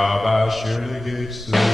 I surely get Güte.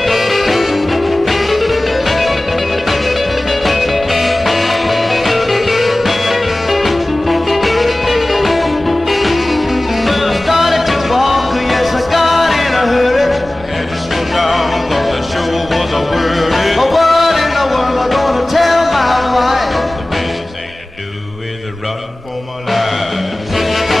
With a run for my life.